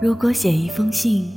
如果写一封信，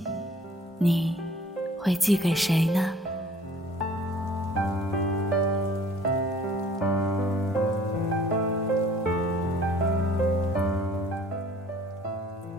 你会寄给谁呢？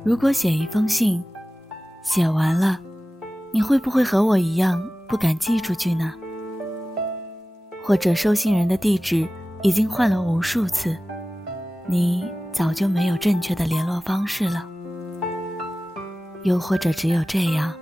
如果写一封信，写完了，你会不会和我一样不敢寄出去呢？或者收信人的地址已经换了无数次，你早就没有正确的联络方式了？又或者只有这样，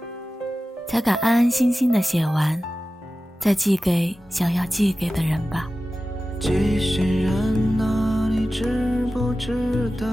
才敢安安心心的写完，再寄给想要寄给的人吧。寄信人啊，你知不知道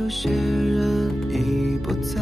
有些人已不在？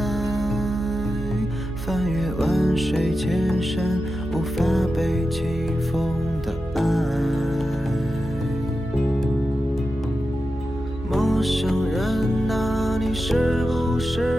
翻越万水千山，无法被起风的爱。陌生人啊，你是不是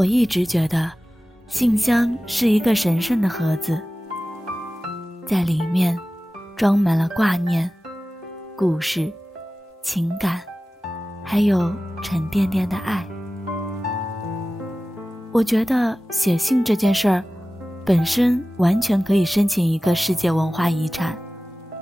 我一直觉得，信箱是一个神圣的盒子，在里面装满了挂念、故事、情感，还有沉甸甸的爱。我觉得写信这件事儿，本身完全可以申请一个世界文化遗产，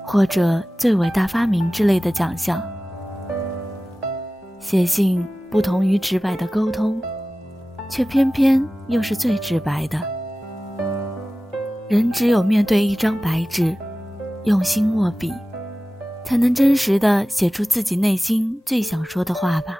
或者最伟大发明之类的奖项。写信不同于直白的沟通，却偏偏又是最直白的。人只有面对一张白纸，用心握笔，才能真实的写出自己内心最想说的话吧。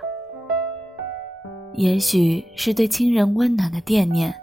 也许是对亲人温暖的惦念，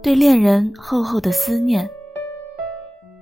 对恋人厚厚的思念，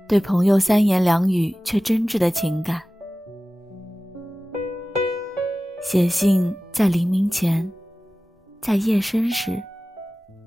对朋友三言两语却真挚的情感。写信在黎明前，在夜深时，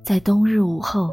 在冬日午后，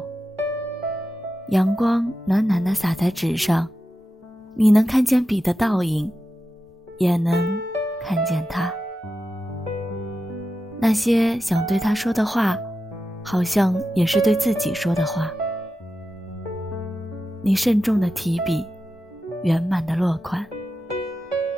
阳光暖暖的洒在纸上，你能看见笔的倒影，也能看见他。那些想对他说的话，好像也是对自己说的话。你慎重的提笔，圆满的落款，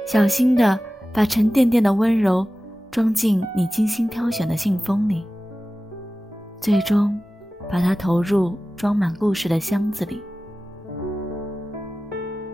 小心的把沉甸甸的温柔装进你精心挑选的信封里，最终把它投入装满故事的箱子里。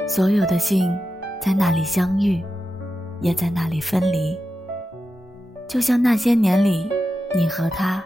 所有的信，在那里相遇，也在那里分离。就像那些年里，你和他，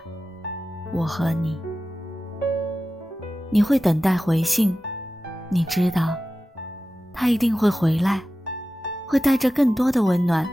我和你，你会等待回信，你知道，他一定会回来，会带着更多的温暖，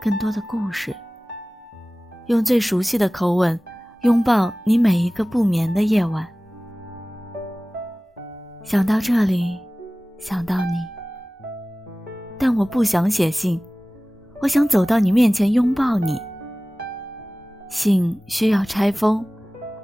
更多的故事，用最熟悉的口吻拥抱你每一个不眠的夜晚。想到这里，想到你，但我不想写信，我想走到你面前拥抱你。信需要拆封，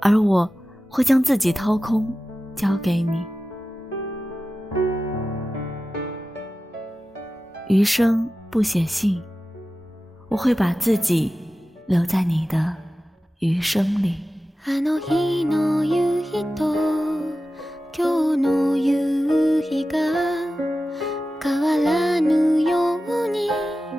而我会将自己掏空，交给你。余生不写信，我会把自己留在你的余生里。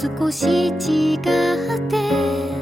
少し違って